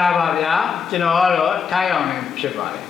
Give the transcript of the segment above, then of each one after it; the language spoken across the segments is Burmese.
လာပါဗျာကျွန်တော်ကတော့ထိုင်းအောင်နေဖြစ်ပါတယ်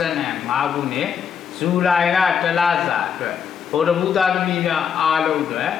2025ခုနှစ်ဇူလိုင်လတလစာအတွက်ဗုဒ္ဓဘုသားသမီးများအားလုံးအတွက်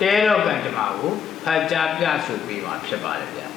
တဲတော်ကံကြမ္မာကိုဖတ်ကြားပြဆိုပေးပါဖြစ်ပါတယ်ဗျာ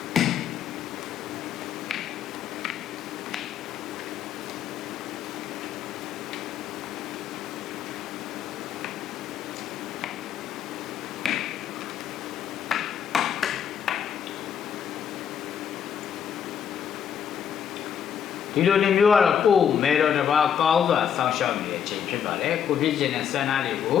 ဒီလိုနေမျိုးကတော့ကိုယ်မဲတော်တစ်ပါးကောင်းစွာစောင့်ရှောက်နေတဲ့အချိန်ဖြစ်ပါလေကိုဖြစ်ခြင်းနဲ့ဆန္ဒတွေကို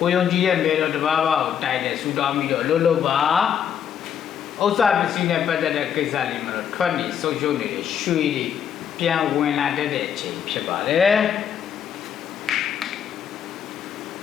ကိုယုံကြည်တဲ့မဲတော်တစ်ပါးပါကိုတိုက်တဲ့ဆူတောင်းပြီးတော့လှုပ်လှုပ်ပါဥစ္စာပစ္စည်းနဲ့ပတ်သက်တဲ့ကိစ္စလေးမှာတော့ထွက်နေဆုံးရှုံးနေတဲ့ရွှေတွေပြန်ဝင်လာတတ်တဲ့အချိန်ဖြစ်ပါလေ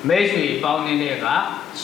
မိတ်ဆွေပေါင်းနေတဲ့က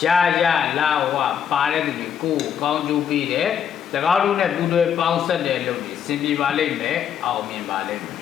ရာရလာဝပါတဲ့သူတွေကိုယ်ကိုကောင်းကျိုးပေးတဲ့၎င်းတို့နဲ့ပူးတွဲပေါင်းဆက်တဲ့လုပ်တွေ စင်ပြေပါလိမ့်မယ်အောင်မြင်ပါလိမ့်မယ်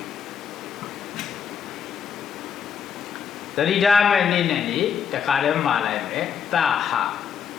သတိထားမဲ့နေ့နဲ့နေ့တခါတည်းမှာလိုက်မယ်တဟ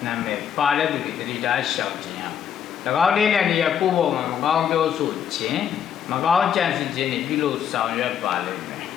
နာမည်ပါတဲ့သူတွေသတိထားရှောင်ခြင်းအောင်၎င်းနေ့နဲ့နေ့ရကိုယ့်ဘောမှာမကောင်းပြောဆိုခြင်းမကောင်းကြံစည်ခြင်းတွေပြုလို့ဆောင်ရွက်ပါလိမ့်မယ်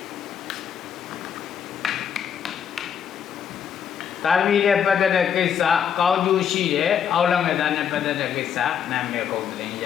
တာသမီနဲ့ပတ်သက်တဲ့ကိစ္စကောင်းကျိုးရှိတဲ့အောက်လက်ငယ်သားနဲ့ပတ်သက်တဲ့ကိစ္စနာမည်ကုန်သတင်းရ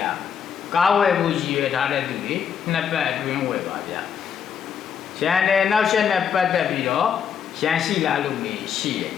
ကားဝယ်မှုရည်ရွယ်ထားတဲ့သူတွေနှစ်ပတ်အတွင်းဝယ်ပါဗျရန်တယ်နောက်ဆက်နဲ့ပတ်သက်ပြီးတော့ရန်ရှိလာလို့နေရှိတယ်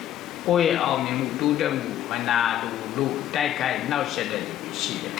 ကိုယ့်ရဲ့အောင်မြင်မှုတိုးတက်မှုမနာလိုလို့တိုက်ခိုက်နောက်ဆက်တဲ့သူတွေရှိတယ်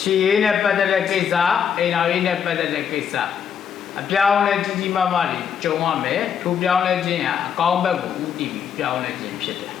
ချီရေးနဲ့ပတ်သက်တဲ့ကိစ္စအိမ်တော်ရေးနဲ့ပတ်သက်တဲ့ကိစ္စအပြောင်းလဲကြီးကြီးမားမားတွေကြုံရမယ်ထိုပြောင်းလဲခြင်းဟာအကောင်းဘက်ကိုဥတည်ပြီးပြောင်းလဲခြင်းဖြစ်တယ်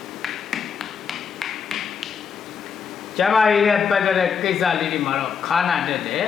ကျမကြီးနဲ့ပတ်သက်တဲ့ကိစ္စလေးတွေမှာတော့ခါနာတက်တဲ့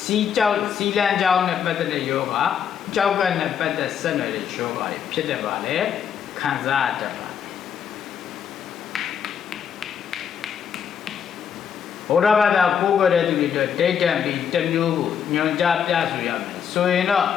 စီးကြောက်စီလန်းကြောင်းနဲ့ပတ်သက်တဲ့ယောဂကြောက်ကနဲ့ပတ်သက်ဆက်နွယ်တဲ့ယောဂတွေဖြစ်တယ်ပါလေခံစားရတတ်ပါဘုရားဘာသာကိုးကွယ်တဲ့သူတွေအတွက်ဒိဋ္ဌံပြီးတစ်မျိုးကိုညွန်ကြားပြဆိုရမယ်ဆိုရင်တော့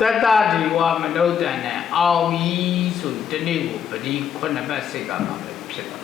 တတ္တဒီဝမနုဿန်နဲ့အောင်ပြီဆိုဒီနေ့ကိုပတိခုနှစ်ပတ်စိတ်ကမှာပဲဖြစ်ပါတယ်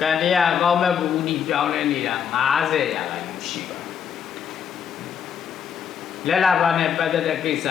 ကံတရားအကောင်းမဲ့ကိုဥတီပြောင်းလဲနေတာ90ရာခိုင်နှုန်းရှိပါတယ်လက်လာပါနဲ့ပတ်သက်တဲ့ကိစ္စ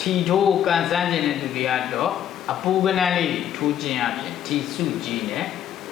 ထီထိုးကန်ဆန်းခြင်းတဲ့သူတွေကတော့အပူကနန်းလေးထိုးခြင်းအပြင်ထီစုကြီးနဲ့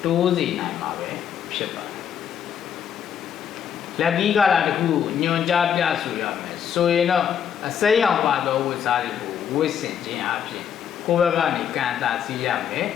တိုးစေနိုင်မှာပဲဖြစ်ပါတယ်လက်ပြီးကလာတစ်ခုကိုညွန်ကြားပြဆိုရမယ်ဆိုရင်တော့အစိမ်းအောင်ပါသောဝတ်စားတွေကိုဝတ်ဆင်ခြင်းအပြင်ကိုယ့်ဘက်ကနေကံတာစီးရမယ်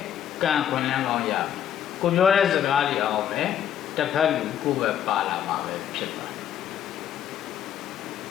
ကံခွန်လန်းကောင်းရမယ် ကိုပြောတဲ့စကားတွေအောင်မယ်တစ်ဖက်လူကိုယ့်ဘက်ပါလာမှာပဲဖြစ်ပါ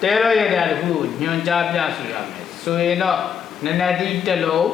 တယ်တဲရရတဲ့တစ်ခုကိုညွန်ကြားပြဆိုရမယ်ဆိုရင်တော့နနတိတစ်လုံး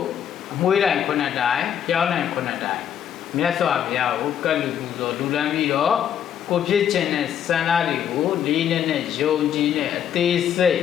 အမွှေးတိုင်းခုနှစ်တိုင်းပြောင်းတိုင်းခုနှစ်တိုင်းမြတ်စွာဘုရားကိုကတ်လူပူဇော်လူလန်းပြီးတော့ကိုဖြစ်ခြင်းနဲ့စန္ဒတွေကိုလေးနဲ့နဲ့ယုံကြည်နဲ့အသေးစိတ်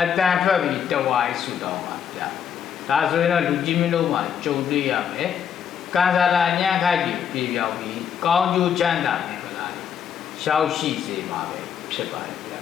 အတန်ထွက်ပြီးတဝိုင်းဆူတောင်းပါဗျာဒါဆိုရင်တော့လူကြီးမင်းတို့မှာကြုံတွေ့ရမယ် ကံစားတာအညံ့ခိုက်ပြီးပြေပြောင်းပြီးကောင်းကျိုးချမ်းသာနေကြလားရှောက်ရှိစေမှာပဲဖြစ်ပါတယ်ဗျာ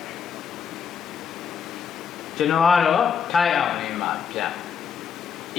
ကျွန်တော်ကတော့ထိုက်အောင်လေးမှာဗျာ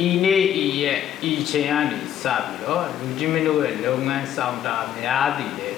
ဤနေ့ဤရဲ့ဤချိန်ကနေစပြီးတော့လူကြီးမင်းတို့ရဲ့လုပ်ငန်းဆောင်တာများသည်လေ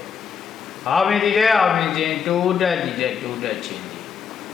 ဘာပင်ဒီတဲ့အောင်ပင်ချင်းတိုးတက်ဒီတဲ့တိုးတက်ခြင်းဒီ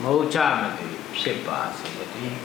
မဟုတ်ချမသိဖြစ်ပါစေတည်း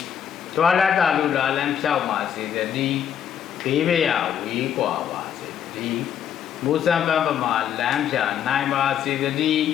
တွာလတ်တာလူလာလန်းဖြောက်ပါစေတည်း ဘေးပရာဝေးกว่าပါစေတည်းမူစံပန်းပမာလမ်းဖြာနိုင်ပါစေတည်း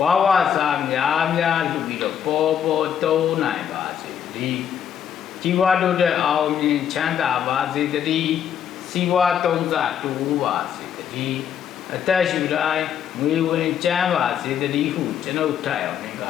ဝါဝစာများများလှူပြီးတော့ပေါ်ပေါ်တုံးနိုင်ပါစေတည်းជីវတုတဲ့အောင်မြင်ချမ်းသာပါစေတည်းစီးပွားသုံးစတူပါစေတည်းအသက်ရှူတိုင်းငွေဝင်ကျမ်းပါစေတည်းဟုကျွန်ုပ်ထိုက်အောင်က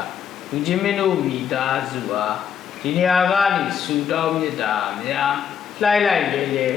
လူချင်းမင်းတို့မိသားစုအားဒီနေရာကနေဆူတောင်းမြတ်တာများ လှိုက်လိုက်လေလေ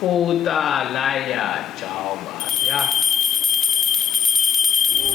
ပိုတာလိုက်ရကြောင်းပါဗျာ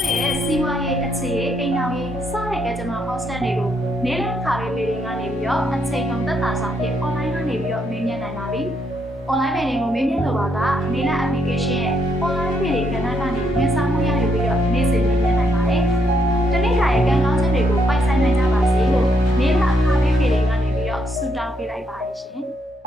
ရဲ့စီးပွားရေးအခြေရေးအိမ်အောင်ရေးစတဲ့ကကြမ္မာဟော့စတန်တွေကိုနေလခါရေးမေးရင်ကနေပြီးတော့အချိန်ကုန်သက်သာစွာဖြင့် online ကနေပြီးတော့မေးမြန်းနိုင်ပါပြီ။ online မေးတွေကိုမေးမြန်းလိုပါကနေလ application ရဲ့ online မေးတွေကဏ္ဍကနေဝန်ဆောင်မှုရယူပြီးတော့နေ့စဉ်မေးမြန်းနိုင်ပါတယ်။တနေ့ခါရဲ့ကံကောင်းခြင်းတွေကိုပိုက်ဆိုင်နိုင်ကြပါစေလို့နေလအခါရေးမေးတွေကနေပြီးတော့ဆုတောင်းပေးလိုက်ပါတယ်ရှင်။